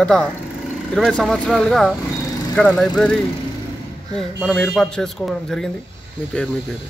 గత ఇరవై సంవత్సరాలుగా ఇక్కడ లైబ్రరీని మనం ఏర్పాటు చేసుకోవడం జరిగింది. మీ పేరు మీ పేరు?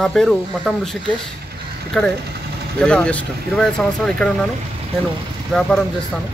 నా పేరు మఠం ఋషికేష్. ఇక్కడే? ఇరవై ఐదు సంవత్సరాలు ఇక్కడే ఉన్నాను. నేను వ్యాపారం చేస్తాను.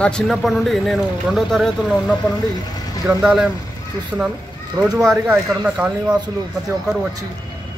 నా చిన్నప్పటి నుండి నేను రెండో తరగతుల్లో ఉన్నప్పటి నుండి ఈ గ్రంథాలయం చూస్తున్నాను. రోజువారీగా ఇక్కడ ఉన్న కాలనీవాసులు ప్రతి ఒక్కరూ వచ్చి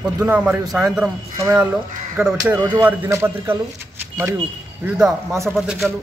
పొద్దున మరియు సాయంత్రం సమయాల్లో ఇక్కడ వచ్చే రోజువారీ దినపత్రికలు మరియు వివిధ మాసపత్రికలు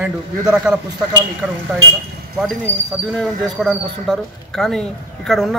అండ్ వివిధ రకాల పుస్తకాలు ఇక్కడ ఉంటాయి కదా. వాటిని సద్వినియోగం చేసుకోవడానికి వస్తుంటారు. కానీ ఇక్కడ ఉన్న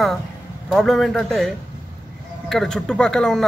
ప్రాబ్లం ఏంటంటే ఇక్కడ చుట్టుపక్కల ఉన్న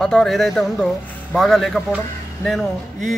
వాతావరణం ఏదైతే ఉందో బాగా లేకపోవడం. నేను ఈ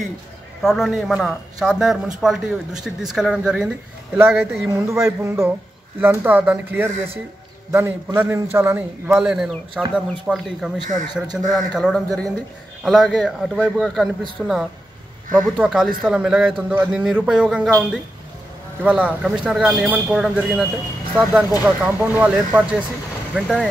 ప్రాబ్లంని మన షాద్నగర్ మున్సిపాలిటీ దృష్టికి తీసుకెళ్ళడం జరిగింది. ఇలాగైతే ఈ ముందు వైపు ఉందో ఇదంతా దాన్ని క్లియర్ చేసి దాన్ని పునర్నిర్మించాలని ఇవాళే నేను షార్దార్ మున్సిపాలిటీ కమిషనర్ శరత్చంద్ర గారిని కలవడం జరిగింది. అలాగే అటువైపుగా కనిపిస్తున్న ప్రభుత్వ ఖాళీ స్థలం ఎలాగైతుందో అది నిరుపయోగంగా ఉంది. ఇవాళ కమిషనర్ గారిని ఏమని కోరడం జరిగిందంటే సార్ దానికి ఒక కాంపౌండ్ వాల్ ఏర్పాటు చేసి వెంటనే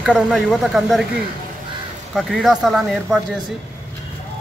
ఇక్కడ ఉన్న యువతకు అందరికీ ఒక క్రీడా స్థలాన్ని ఏర్పాటు చేసి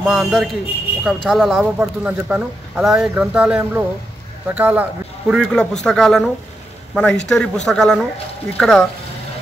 మా అందరికీ ఒక చాలా లాభపడుతుందని చెప్పాను. అలాగే గ్రంథాలయంలో రకాల పూర్వీకుల పుస్తకాలను మన హిస్టరీ పుస్తకాలను ఇక్కడ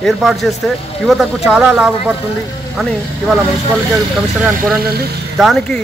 ఏర్పాటు చేస్తే యువతకు చాలా లాభపడుతుంది అని ఇవాళ మున్సిపాలిటీ కమిషనర్ గారిని కోరడం జరిగింది. దానికి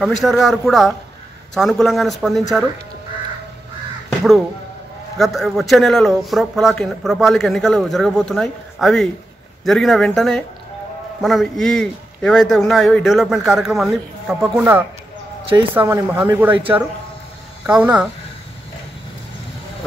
కమిషనర్ గారు కూడా సానుకూలంగానే స్పందించారు. ఇప్పుడు గత వచ్చే నెలలో పురపాలక పురపాలిక ఎన్నికలు జరగబోతున్నాయి. అవి జరిగిన వెంటనే మనం ఈ ఏవైతే ఉన్నాయో ఈ డెవలప్మెంట్ కార్యక్రమాన్ని తప్పకుండా చేయిస్తామని హామీ కూడా ఇచ్చారు. కావున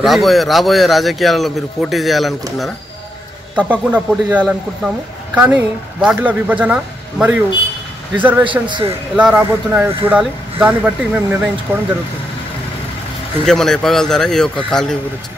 రాబోయే రాబోయే రాజకీయాలలో మీరు పోటీ చేయాలనుకుంటున్నారా? తప్పకుండా పోటీ చేయాలనుకుంటున్నాము. కానీ వార్డుల విభజన మరియు రిజర్వేషన్స్ ఎలా రాబోతున్నాయో చూడాలి. దాన్ని బట్టి మేము నిర్ణయించుకోవడం జరుగుతుంది. ఇంకేమైనా చెప్పగలుగుతారా ఈ యొక్క కాలనీ గురించి?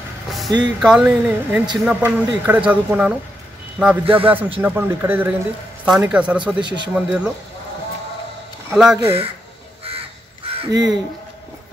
ఈ కాలనీని నేను చిన్నప్పటి నుండి ఇక్కడే చదువుకున్నాను. నా విద్యాభ్యాసం చిన్నప్పటి నుండి ఇక్కడే జరిగింది. స్థానిక సరస్వతి శిశు మందిర్లో. అలాగే ఈ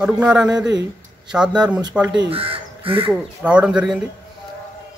అరుగునార్ అనేది షాద్నగర్ మున్సిపాలిటీ కిందికు రావడం జరిగింది.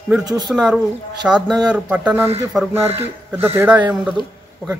మీరు చూస్తున్నారు షాద్నగర్ పట్టణానికి ఫరూక్నగర్కి పెద్ద తేడా ఏముండదు ఒక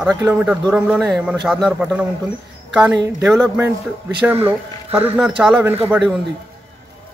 అర కిలోమీటర్ దూరంలోనే మన షాద్నగర్ పట్టణం ఉంటుంది. కానీ డెవలప్మెంట్ విషయంలో ఫరూక్నగర్ చాలా వెనుకబడి ఉంది.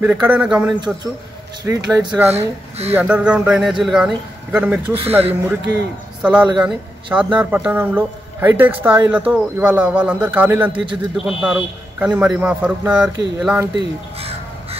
మీరు ఎక్కడైనా గమనించవచ్చు స్ట్రీట్ లైట్స్ కానీ ఈ అండర్ గ్రౌండ్ డ్రైనేజీలు కానీ ఇక్కడ మీరు చూస్తున్నారు ఈ మురికి స్థలాలు కానీ షాద్నగర్ పట్టణంలో హైటెక్ స్థాయిలతో ఇవాళ వాళ్ళందరూ కాలనీలను తీర్చిదిద్దుకుంటున్నారు. కానీ మరి మా ఫరూక్నగర్కి ఎలాంటి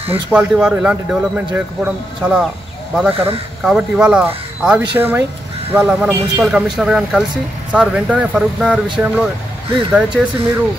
మున్సిపాలిటీ వారు ఎలాంటి డెవలప్మెంట్ చేయకపోవడం చాలా బాధాకరం. కాబట్టి ఇవాళ ఆ విషయమై ఇవాళ మన మున్సిపల్ కమిషనర్ గారిని కలిసి సార్ వెంటనే ఫరూక్ నగర్ విషయంలో ప్లీజ్ దయచేసి మీరు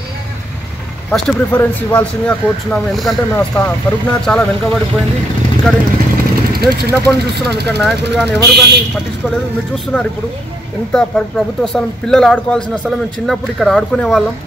ఫస్ట్ ప్రిఫరెన్స్ ఇవ్వాల్సిందిగా కోరుచున్నాము. ఎందుకంటే మేము స్థా- ఫరూక్ నగర్ చాలా వెనుకబడిపోయింది. ఇక్కడ మేము చిన్నప్పటి నుంచి చూస్తున్నాం ఇక్కడ నాయకులు కానీ ఎవరు కానీ పట్టించుకోలేదు. మీరు చూస్తున్నారు ఇప్పుడు ఎంత ప్రభుత్వ స్థలం పిల్లలు ఆడుకోవాల్సిన స్థలం. మేము చిన్నప్పుడు ఇక్కడ ఆడుకునే వాళ్ళం.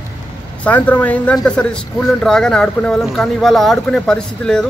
సాయంత్రం అయిందంటే సరే స్కూల్ నుండి రాగానే ఆడుకునే వాళ్ళం. కానీ ఇవాళ ఆడుకునే పరిస్థితి లేదు.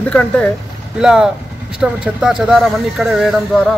ఎందుకంటే ఇలా ఇష్టం చెత్త చెదారం అన్నీ ఇక్కడే వేయడం ద్వారా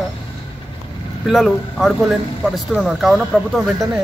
పిల్లలు ఆడుకోలేని పరిస్థితులు ఉన్నారు. కావున ప్రభుత్వం వెంటనే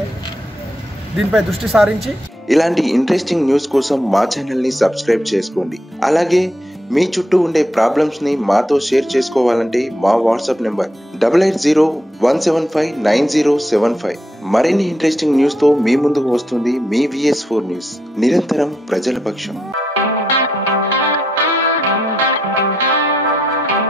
దీనిపై దృష్టి సారించి ఇలాంటి ఇంట్రెస్టింగ్ న్యూస్ కోసం మా ఛానల్ని సబ్స్క్రైబ్ చేసుకోండి. అలాగే మీ చుట్టూ ఉండే ప్రాబ్లమ్స్ని మాతో షేర్ చేసుకోవాలంటే మా WhatsApp number double eight zero one seven five nine zero seven five. మరిన్ని ఇంట్రెస్టింగ్ న్యూస్తో మీ ముందుకు వస్తుంది మీ విఎస్ ఫోర్ న్యూస్. నిరంతరం ప్రజల పక్షం.